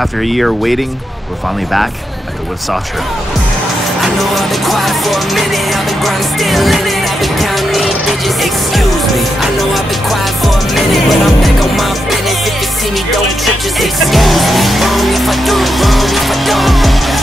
After a year waiting, we're finally back at the Whipsaw Trail. I know I've been quiet for a minute. I've been grinding, still in it. I've been counting digits. Excuse me. I know I've been quiet for a minute, but I'm back on my business. If you see me, don't trip, just excuse me. Wrong if I do, wrong if I don't.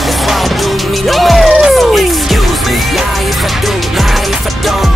That's why I do me no matter what. So excuse me. Lie if I do, lie if I don't.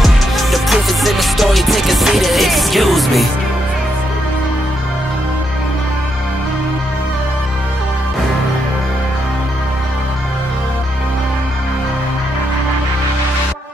The proof is in the story. Take a seat and excuse me.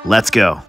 Let's go.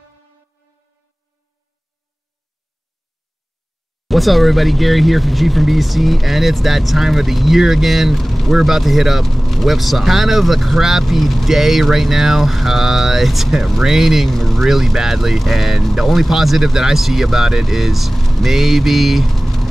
What's up everybody, Gary here from Gee from BC and it's that time of the year again. We're about to hit up Whipsaw. Kind of a crappy day right now. Uh, it's raining really badly and the only positive that I see about it is maybe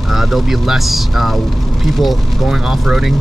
uh, there'll be less uh, people going off-roading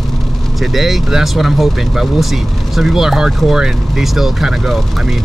today. That's what I'm hoping, but we'll see. Some people are hardcore and they still kind of go. I mean,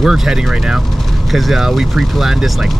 we're heading right now because uh, we pre-planned this like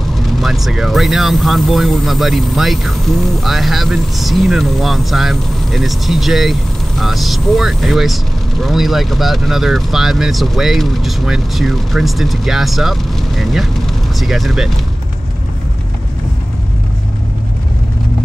months ago. Right now I'm convoying with my buddy Mike, who I haven't seen in a long time in his TJ uh, Sport. Anyways, we're only like about another five minutes away. We just went to Princeton to gas up and yeah, I'll see you guys in a bit.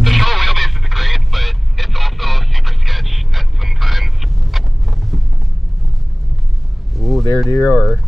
The short wheelbase is great, but it's also super sketch at. Ooh, there they are.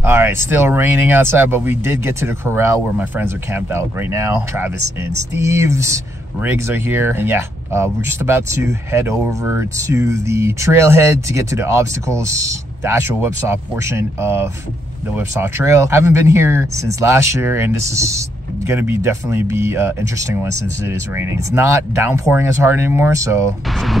All right, still raining outside, but we did get to the corral where my friends are camped out right now. Travis and Steve's rigs are here. And yeah, uh, we're just about to head over to the trailhead to get to the obstacles, the actual whipsaw portion of the whipsaw trail. Haven't been here since last year and this is gonna be definitely be an uh, interesting one since it is raining. It's not downpouring as hard anymore, so it should be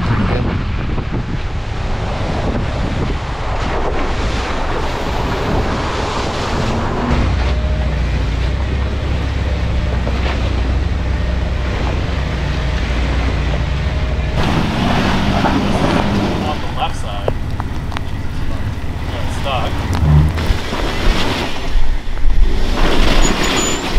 pretty good.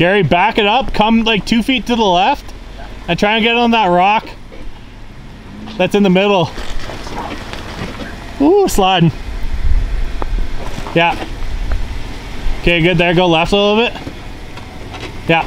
Gary, back it up. Come like two feet to the left, and try and get on that rock. That's in the middle. Ooh, sliding. Yeah. Okay, good. There, go left a little bit. Yeah.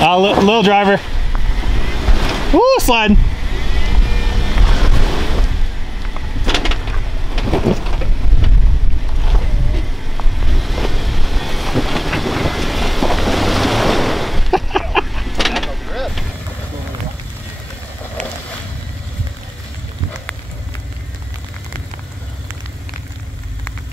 Uh, little driver. Woo, sliding.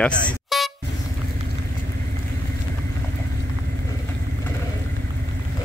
Yes.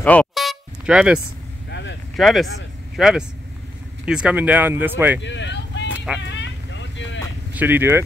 Oh, Travis. Travis. Travis. Travis. He's coming down this way. Do it. Uh, Don't do it. should he do it?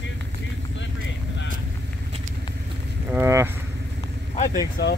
Too, too slippery for that. Uh, I think so.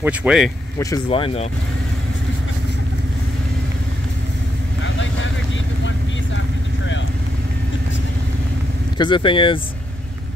which way? Which is the line though? I'd like them to keep in one piece after the trail. Because the thing is,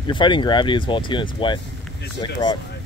you're fighting gravity as well too, and it's wet. It's like rock. slide,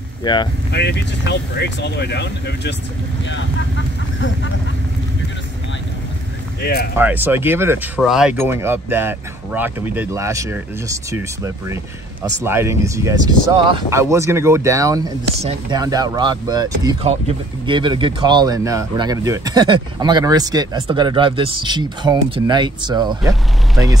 yeah. Yeah. I mean, if you just held brakes all the way down, it would just. Yeah. You're gonna slide down. Yeah. All right, so I gave it a try going up that rock that we did last year. It was just too slippery. Uh, sliding, as you guys saw. I was gonna go down and descent down that rock, but Steve called, give it, gave it a good call, and uh, we're not gonna do it. I'm not gonna risk it. I still gotta drive this Jeep home tonight, so yeah, playing it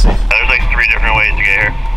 safe. Different ways to get here.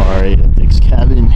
All right, at Dick's cabin.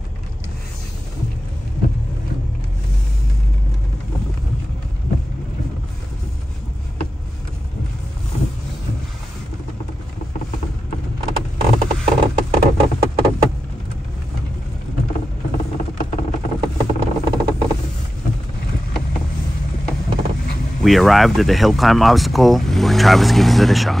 We arrived at the hill climb obstacle where Travis gives it a shot.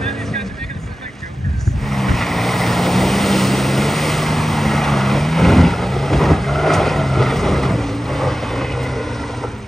Man, these guys are making us look like jokers.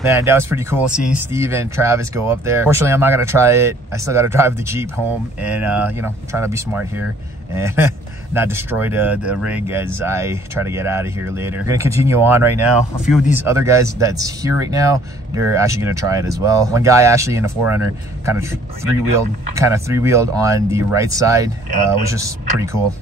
Man, that was pretty cool seeing Steve and Travis go up there. Fortunately, I'm not gonna try it. I still gotta drive the Jeep home and, uh, you know, trying to be smart here and not destroy the, the rig as I try to get out of here later. We're gonna continue on right now. A few of these other guys that's here right now, they're actually gonna try it as well. One guy actually in a 4Runner kind of three-wheeled, kind of three-wheeled on the right side, uh, which is pretty cool.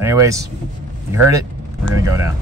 Anyways, you heard it, we're gonna go down.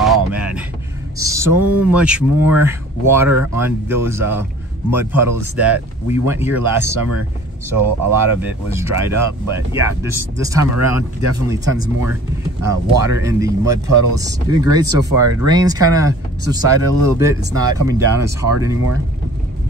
Oh man, so much more water on those uh, mud puddles that we went here last summer. So a lot of it was dried up, but yeah, this this time around, definitely tons more uh, water in the mud puddles. Doing great so far. The rain's kind of subsided a little bit. It's not coming down as hard anymore.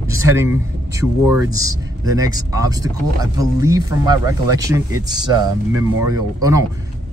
Just heading towards the next obstacle. I believe from my recollection, it's uh, Memorial, oh no,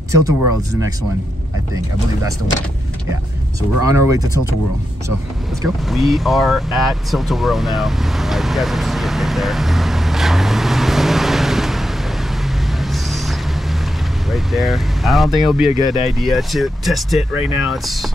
Tilt-A-Whirl is the next one, I think. I believe that's the one. Yeah. So we're on our way to Tilt-A-Whirl. So let's go. We are at Tilt-A-Whirl now. Uh, you guys can see it right there. That's right there. I don't think it'll be a good idea to test it right now. It's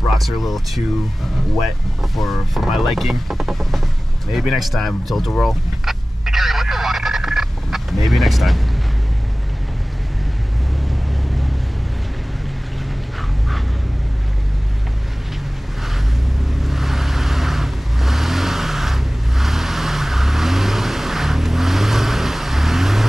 rocks are a little too wet for for my liking. Maybe next time, Tilt-A-Whirl. Gary, what's the line? Maybe next time.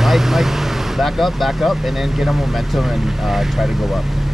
Mike, Mike, back up, back up, and then get a momentum and uh, try to go up.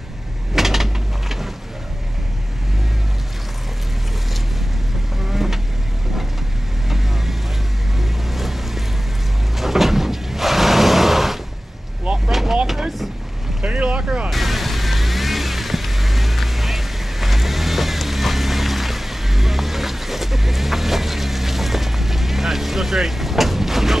Nice, just go straight. Nope.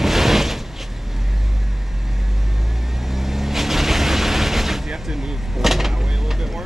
You have to move forward that way a little bit more.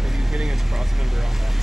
Maybe hitting its crossmember on that.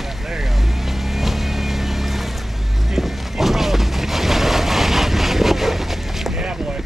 Yeah, there you go. Keep, keep rolling. Yeah, boy.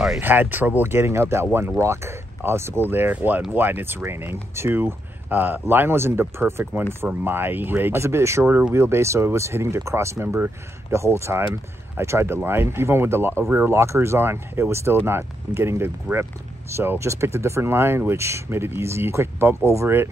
All right, had trouble getting up that one rock obstacle there. One, one, it's raining. Two, Uh, line wasn't the perfect one for my rig. It's a bit shorter wheelbase, so it was hitting the cross member the whole time. I tried the line, even with the lo rear lockers on, it was still not getting the grip. So just picked a different line, which made it easy. Quick bump over it,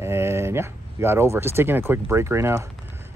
and yeah, we got over. Just taking a quick break right now,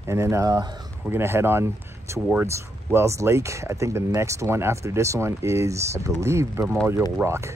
and then uh, we're gonna head on towards Wells Lake. I think the next one after this one is, I believe, Memorial Rock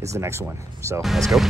is the next one. So let's go.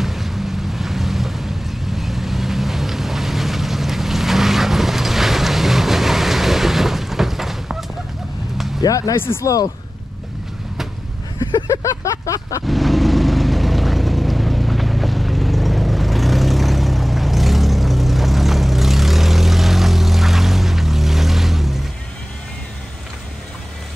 Yeah, nice and slow.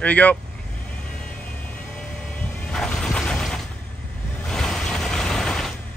There you go.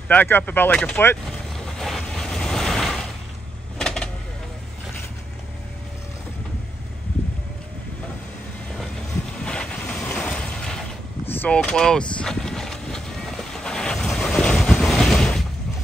Back up about like a foot. So close.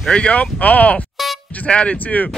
There you go. Oh, just had it too.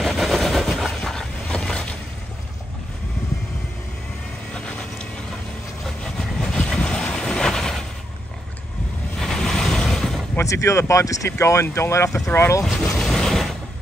Once you feel the bump, just keep going. Don't let off the throttle.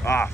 Ah.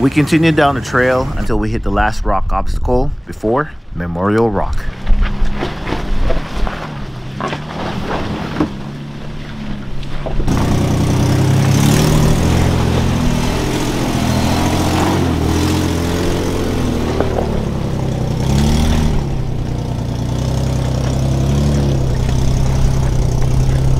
We continued down the trail until we hit the last rock obstacle before Memorial Rock.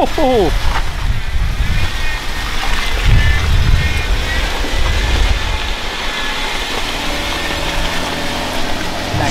Oh,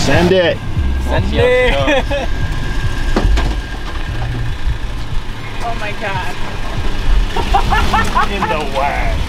Send it. Oh my god. in the way.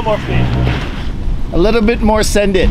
Little more. A little bit more send it.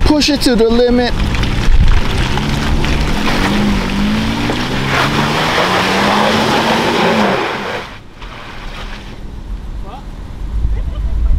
Push it to the limit.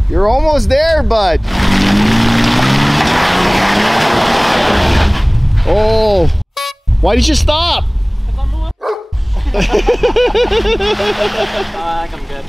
You're almost there, bud. Oh, why did you stop? I think I'm good.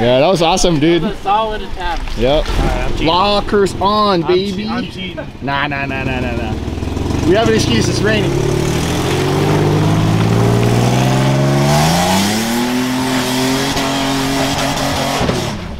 Yeah, that was awesome, dude. A solid attempt. Yep. Lockers on, baby. I'm cheating. Nah, nah, nah, nah, nah, nah. We have an excuse. It's raining.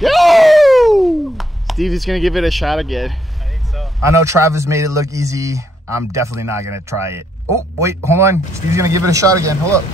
Yo! Steve is gonna give it a shot again. I think so. I know Travis made it look easy. I'm definitely not gonna try it. Oh, wait, hold on. Steve's gonna give it a shot again. Hold up.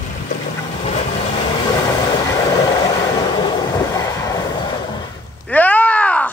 Yeah!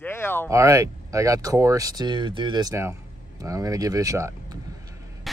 Damn. All right, I got course to do this now. I'm gonna give it a shot.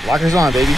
Lockers on, baby.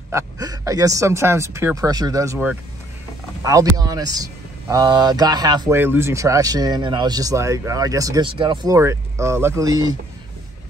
I guess sometimes peer pressure does work. I'll be honest. Uh, got halfway, losing traction, and I was just like, "Oh, I guess I just gotta floor it. Uh, luckily,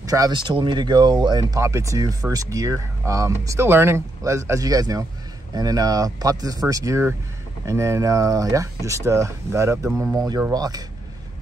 Travis told me to go and pop it to first gear. Um, still learning, as, as you guys know. And then uh, popped to first gear, and then uh, yeah, just uh, got up the Memorial Rock.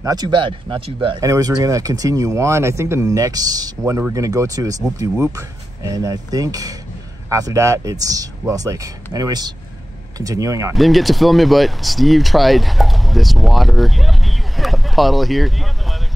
Not too bad, not too bad. Anyways, we're gonna continue on. I think the next one we're gonna go to is Whoop De Whoop, and I think after that it's Wells Lake. Anyways, continuing on. Didn't get to film it, but Steve tried this water puddle here,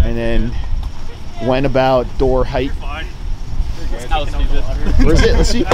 and then went about door height. Where's it? Let's see.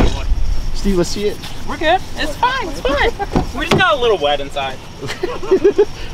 Steve, let's see it. We're good. It's fine. It's fine. we just got a little wet inside.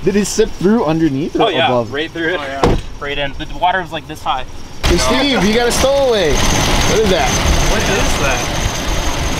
Did it sip through underneath or Oh yeah, above? right through it. Oh, yeah. Right in. The water was like this high. Hey, Steve, you got a stowaway. What is that? What is that?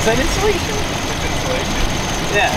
Is that insulation? Yeah.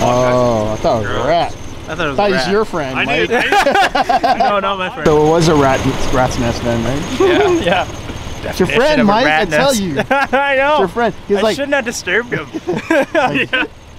Oh, I thought it was a rat. I thought it was I thought it was your friend, I Mike. knew. I, no, not my friend. So it was a rat rat's nest then, right? Yeah. yeah. It's your friend, Mike. I tell you. I know. your friend. He's I like, shouldn't have disturbed him.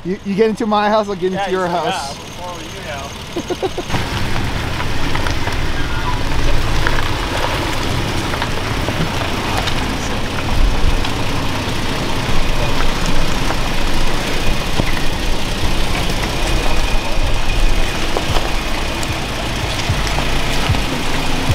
you, you get into my house, I'll get into your Yeah, house. Ah, before you know.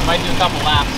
Might do a couple laps.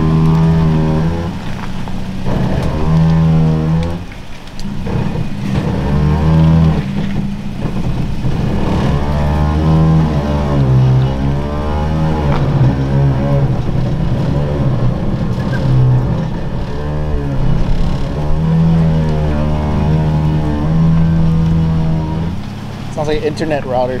Like internet router.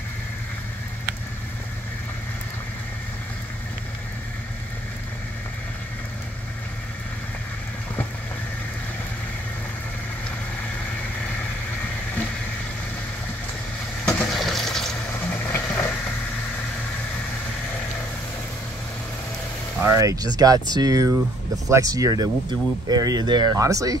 right, just got to the flexi or the whoop de whoop area there. Honestly,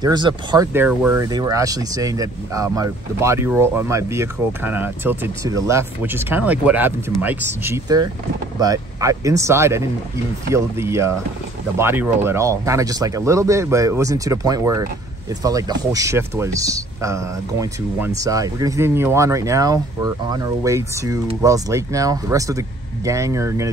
there's a part there where they were actually saying that uh, my the body roll on my vehicle kind of tilted to the left, which is kind of like what happened to Mike's Jeep there. But I, inside, I didn't even feel the uh, the body roll at all. Kind of just like a little bit, but it wasn't to the point where it felt like the whole shift was uh, going to one side. We're gonna continue on right now. We're on our way to Wells Lake now. The rest of the gang are gonna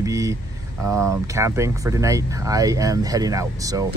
be um, camping for the night. I am heading out. So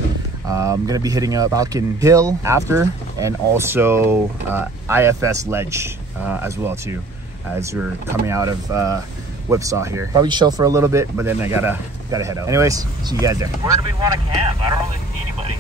uh, I'm gonna be hitting up Falcon Hill after and also uh, IFS Ledge uh, as well too as we're coming out of uh, Whipsaw here. Probably chill for a little bit, but then I gotta gotta head out. Anyways, see you guys there. Where do we want to camp? I don't really see anybody.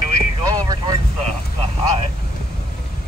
Do we go over towards the, the hut?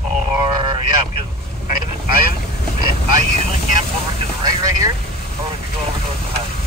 Or, yeah, because I, I, I usually camp over to the right right here. Or we could go over towards the hut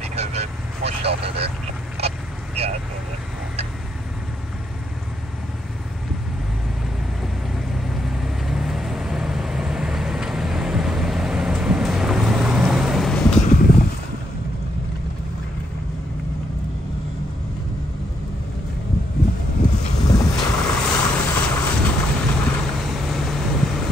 because there's more shelter there. Yeah,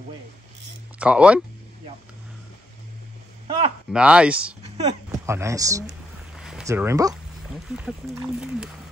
that's what it is. Oh, no way. Caught one? Yep. Nice. oh, nice. Is it a rainbow?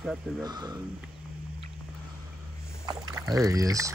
Got the red belly. There he is.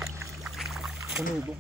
Come here, boy.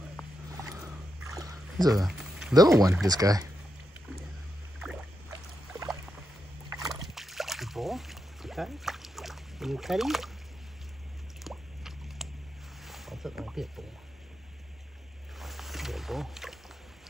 He's a little one, this guy. The bull? You cut? Are you cutting? I thought that might be a bull. Be a bull.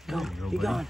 Go, be gone.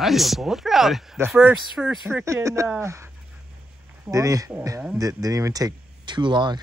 Nice. Bull trout. First, first freaking, uh, Didn't, he, did, didn't even take too long.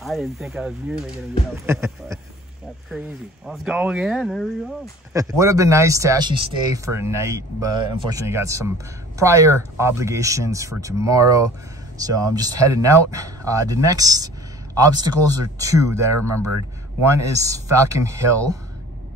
I didn't think I was nearly gonna get out there, but that's crazy. Let's go again. There we go. Would have been nice to actually stay for a night, but unfortunately got some prior obligations for tomorrow. So I'm just heading out. Uh, the next obstacles are two that I remembered. One is Falcon Hill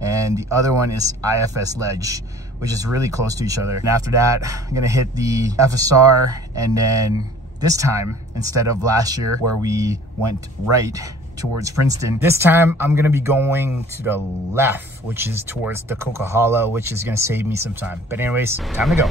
and the other one is IFS Ledge, which is really close to each other. And after that, I'm gonna hit the FSR and then this time, instead of last year where we went right towards Princeton. This time I'm gonna be going to the left, which is towards the Coquihalla, which is gonna save me some time. But anyways, time to go.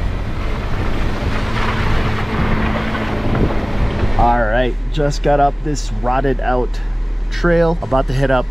All right, just got up this rotted out trail. About to hit up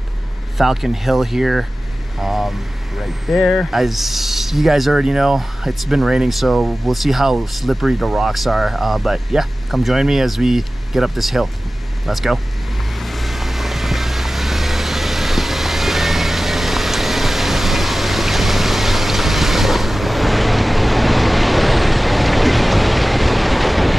Falcon Hill here, um, right there. As you guys already know, it's been raining, so we'll see how slippery the rocks are. Uh, but yeah, come join me as we get up this hill. Let's go.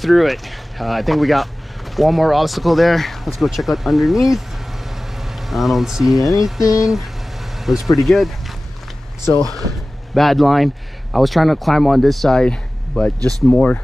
Through it. Uh, I think we got one more obstacle there. Let's go check out underneath. I don't see anything. Looks pretty good. So, bad line. I was trying to climb on this side, but just more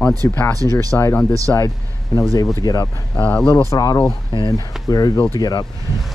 onto passenger side on this side, and I was able to get up. Uh, a little throttle, and we were able to get up.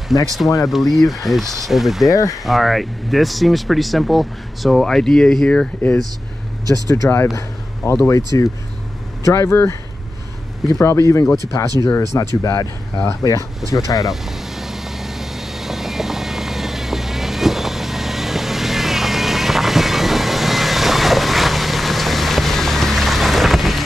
Next one, I believe, is over there. All right, this seems pretty simple. So, idea here is just to drive all the way to driver we can probably even go to passenger it's not too bad. Uh, but yeah let's go try it out.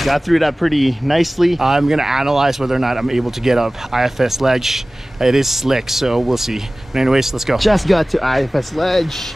Got through that pretty nicely. I'm gonna analyze whether or not i'm able to get up ifs ledge. It is slick so we'll see. But anyways let's go. Just got to ifs ledge.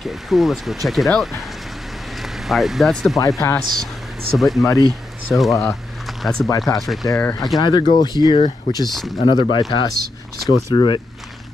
Okay cool let's go check it out. All right that's the bypass. It's a bit muddy so uh that's the bypass right there. I can either go here which is another bypass just go through it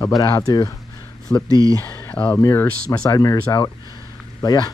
uh, but i have to flip the uh, mirrors my side mirrors out. But yeah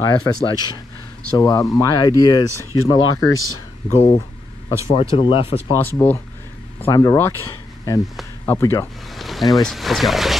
ifs ledge. So uh, my idea is use my lockers go as far to the left as possible climb the rock and up we go. Anyways let's go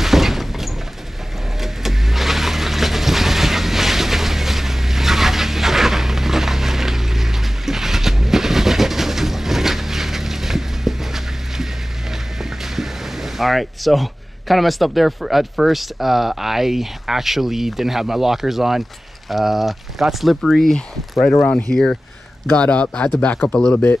right. So kind of messed up there for, at first. Uh, i actually didn't have my lockers on. Uh, got slippery right around here. Got up had to back up a little bit.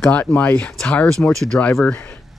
Got my tires more to driver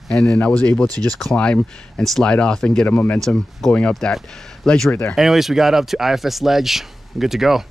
and then i was able to just climb and slide off and get a momentum going up that ledge right there. Anyways we got up to ifs ledge. I'm good to go. All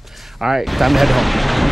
right time to head home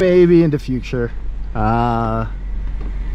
maybe in the future. Uh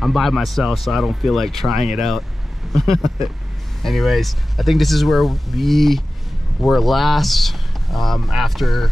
i'm by myself so i don't feel like trying it out. Anyways i think this is where we were last um after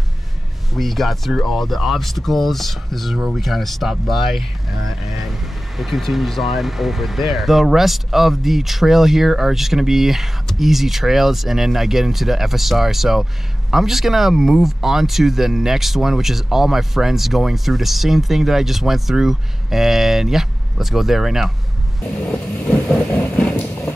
we got through all the obstacles. This is where we kind of stopped by uh, and it continues on over there. The rest of the trail here are just going to be easy trails and then i get into the fsr so i'm just gonna move on to the next one which is all my friends going through the same thing that i just went through and yeah let's go there right now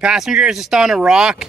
Passenger is just on a rock.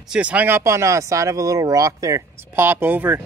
It's just hung up on the side of a little rock there. Let's pop over.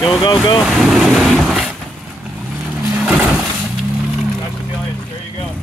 Go, go, go. There you go.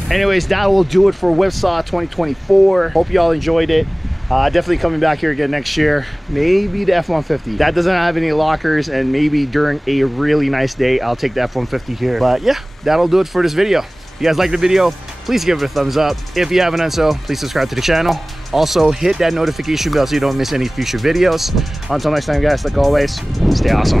Anyways, that will do it for Whipsaw 2024. Hope you all enjoyed it. Uh, definitely coming back here again next year. Maybe the F-150. That doesn't have any lockers and maybe during a really nice day, I'll take the F-150 here. But yeah, that'll do it for this video. If you guys like the video, please give it a thumbs up. If you haven't done so, please subscribe to the channel. Also, hit that notification bell so you don't miss any future videos. Until next time, guys, like always, stay awesome.